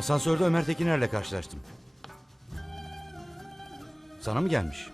Asansörde Ömer Tekiner'le karşılaştım. Sana mı gelmiş?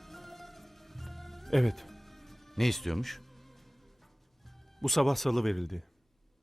Evet. Ne istiyormuş? Bu sabah salı verildi.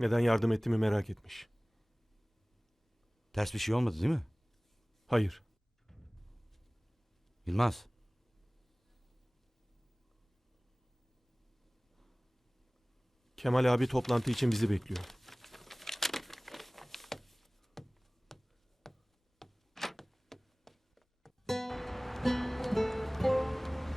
Neden yardım ettiğimi merak etmiş. Ters bir şey olmadı değil mi? Hayır. Yılmaz. Kemal abi toplantı için bizi bekliyor.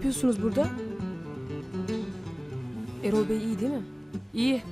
Yapıyorsunuz burada? Erol Bey iyi değil mi? İyi.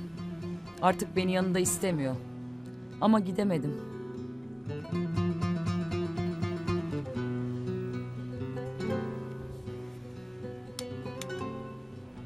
Artık beni yanında istemiyor. Ama gidemedim.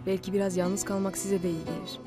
Belki biraz yalnız kalmak size de iyi gelir.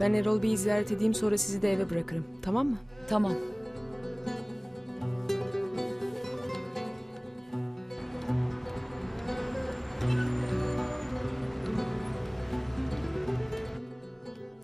Ben Erol Bey'i ziyaret edeyim sonra sizi de eve bırakırım. Tamam mı? Tamam.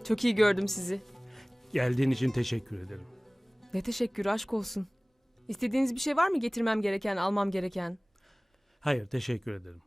Çok iyi gördüm sizi. Geldiğin için teşekkür ederim. Ne teşekkür aşk olsun. İstediğiniz bir şey var mı getirmem gereken, almam gereken? Hayır, teşekkür ederim.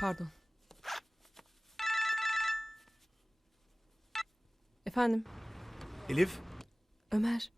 Pardon. Efendim, Elif, Ömer.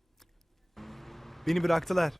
Beni bıraktılar.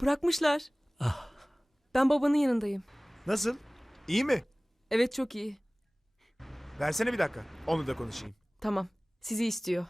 Bırakmışlar. Ben babanın yanındayım. Nasıl? İyi mi? Evet çok iyi. Versene bir dakika. Onu da konuşayım. Tamam. Sizi istiyor.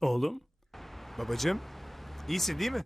Oğlum, Babacığım, iyisin değil mi?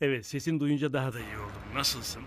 evet sesini duyunca daha da iyi oldum. Nasılsın?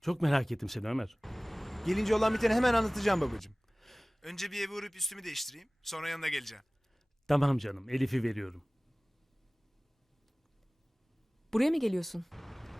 Çok merak ettim seni Ömer. Gelince olan biteni hemen anlatacağım babacığım. Önce bir eve uğrayıp üstümü değiştireyim. Sonra yanına geleceğim. Tamam canım, Elif'i veriyorum. Buraya mı geliyorsun?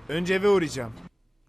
Önce eve uğrayacağım.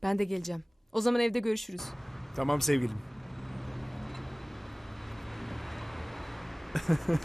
Ben de geleceğim. O zaman evde görüşürüz. Tamam sevgilim.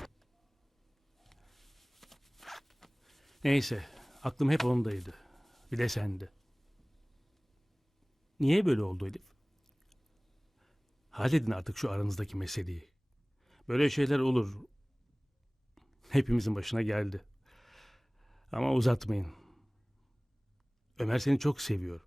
Neyse, aklım hep ondaydı. Bir de sende. Niye böyle oldu Elif? Halledin artık şu aranızdaki meseleyi. Böyle şeyler olur. Hepimizin başına geldi. Ama uzatmayın. Ömer seni çok seviyor.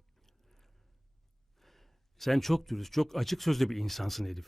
Sen çok dürüst, çok açık sözlü bir insansın Elif.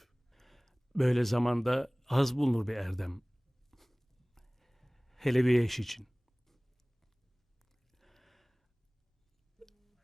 Böyle zamanda az bulunur bir erdem. Hele bir eş için.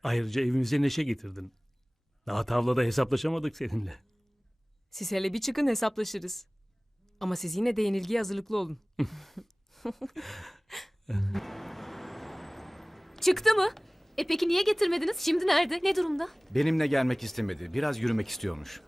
Ayrıca evimize neşe getirdin. Daha tavlada hesaplaşamadık seninle. Siz hele bir çıkın hesaplaşırız. Ama siz yine de yenilgiye hazırlıklı olun. Çıktı mı? E peki niye getirmediniz? Şimdi nerede? Ne durumda? Benimle gelmek istemedi. Biraz yürümek istiyormuş.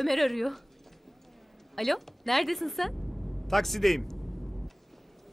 Ömer arıyor. Alo, neredesin sen? Taksideyim.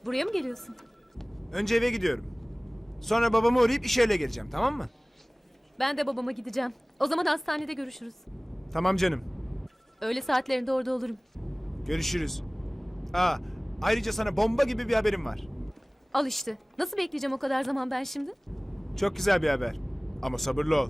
Buraya mı geliyorsun? Önce eve gidiyorum. Sonra babamı uğrayıp iş yerine geleceğim tamam mı? Ben de babama gideceğim. O zaman hastanede görüşürüz. Tamam canım. Öğle saatlerinde orada olurum. Görüşürüz. Aa, ayrıca sana bomba gibi bir haberim var. Al işte. Nasıl bekleyeceğim o kadar zaman ben şimdi? Çok güzel bir haber. Ama sabırlı ol.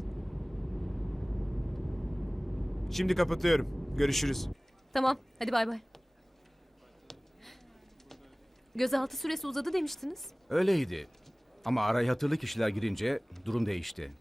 Şimdi kapatıyorum. Görüşürüz. Tamam, hadi bay bay. Gözaltı süresi uzadı demiştiniz. Öyleydi. Ama araya hatırlı kişiler girince durum değişti.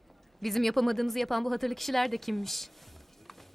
Bizim yapamadığımızı yapan bu hatırlı kişiler de kimmiş?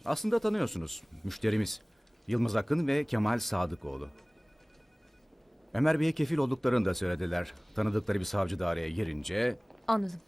Aslında tanıyorsunuz. Müşterimiz. Yılmaz Akın ve Kemal Sadıkoğlu. Ömer Bey'e kefil olduklarını da söylediler. Tanıdıkları bir savcı da araya girince... Anladım.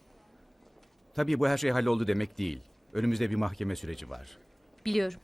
Tabii bu her şey halloldu demek değil. Önümüzde bir mahkeme süreci var. Biliyorum.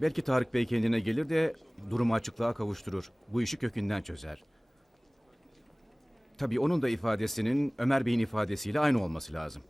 Belki Tarık Bey kendine gelir de durumu açıklığa kavuşturur. Bu işi kökünden çözer. Tabii onun da ifadesinin Ömer Bey'in ifadesiyle aynı olması lazım.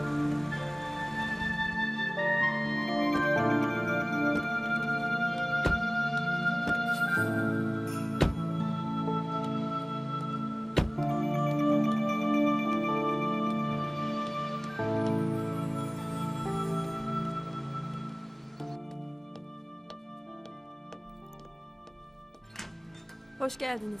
Hoş geldiniz.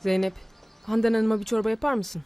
Zeynep, Handan Hanım'a bir çorba yapar mısın?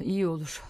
İyi olur.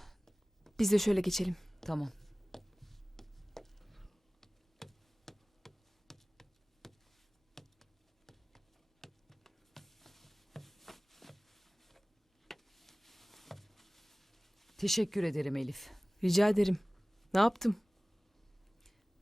Biz de şöyle geçelim. Tamam. Teşekkür ederim Elif. Rica ederim. Ne yaptım?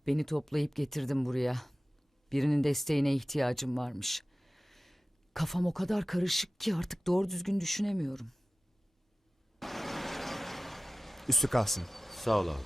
Beni toplayıp getirdin buraya. Birinin desteğine ihtiyacım varmış. Kafam o kadar karışık ki artık doğru düzgün düşünemiyorum. Üstü kalsın. Sağ ol abi.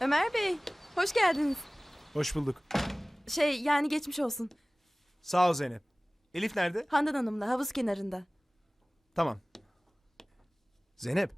Ömer Bey, hoş geldiniz. Hoş bulduk. Şey, yani geçmiş olsun. Sağ ol Zeynep. Elif nerede? Handan Hanım'la havuz kenarında. Tamam. Zeynep.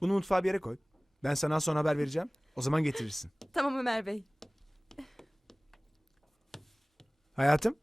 Bunu mutfağa bir yere koy. Ben sana az sonra haber vereceğim. O zaman getirirsin. Tamam Ömer Bey. Hayatım.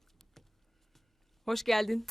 Hoş geldin.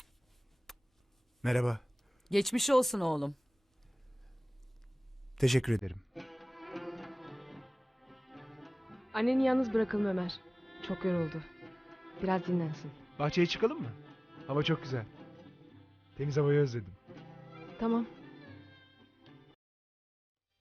Merhaba. Geçmiş olsun oğlum. Teşekkür ederim. Anneni yalnız bırakalım Ömer. Çok yoruldu. Biraz dinlensin. Bahçeye çıkalım mı? Hava çok güzel. Temiz havayı özledim. Tamam.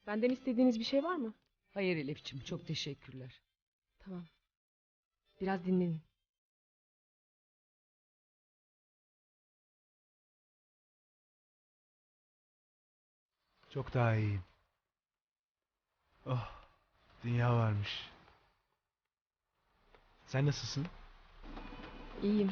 Benden istediğiniz bir şey var mı? Hayır Elif'ciğim çok teşekkürler. Tamam. Biraz dinlenin. Çok daha iyiyim. Oh, dünya varmış. Sen nasılsın? İyiyim.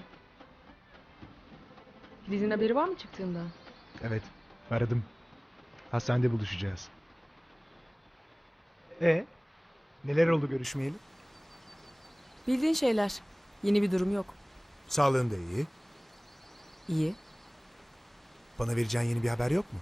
Filiz'in haberi var mı çıktığında? Evet, aradım. Hastanede buluşacağız. E, neler oldu görüşmeyeli? Bildiğin şeyler. Yeni bir durum yok. Sağlığın da iyi. İyi. Bana vereceğin yeni bir haber yok mu?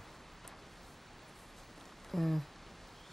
Ee,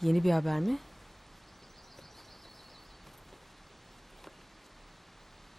yeni bir haber mi?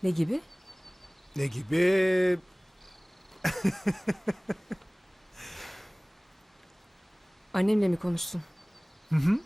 Ne gibi? Ne gibi? Annemle mi konuştun? Hı hı.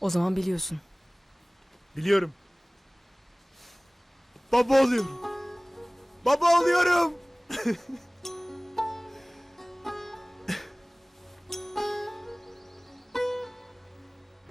O zaman biliyorsun. Biliyorum. Baba oluyorum. Baba oluyorum.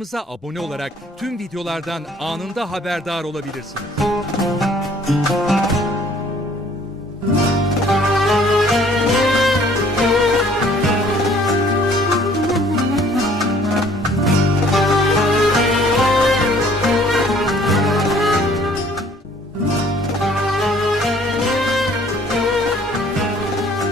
Kanalımıza abone olarak tüm videolardan anında haberdar olabilirsiniz.